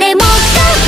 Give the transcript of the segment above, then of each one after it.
誰もが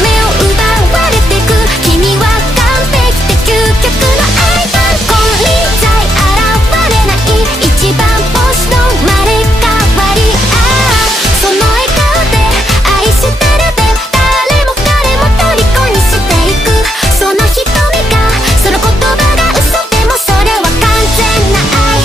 目を奪われてく君は完璧で究極のアイドル金輪際現れない一番星の生まれ変わりああその笑顔で愛してるべ誰も彼も虜にしていくその瞳がその言葉が嘘でもそれは完全な愛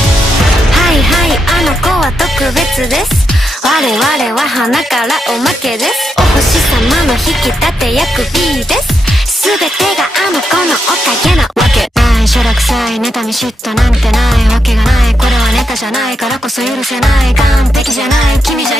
はいはいあの子は特別です我々は花からおまけです。お星様。引き立て役 B です。全てがあの子のおかげなわけ。ないしょらくさい妬み嫉妬なんてないわけがない。これはネタじゃないからこそ許せない。完璧じゃない。君じゃ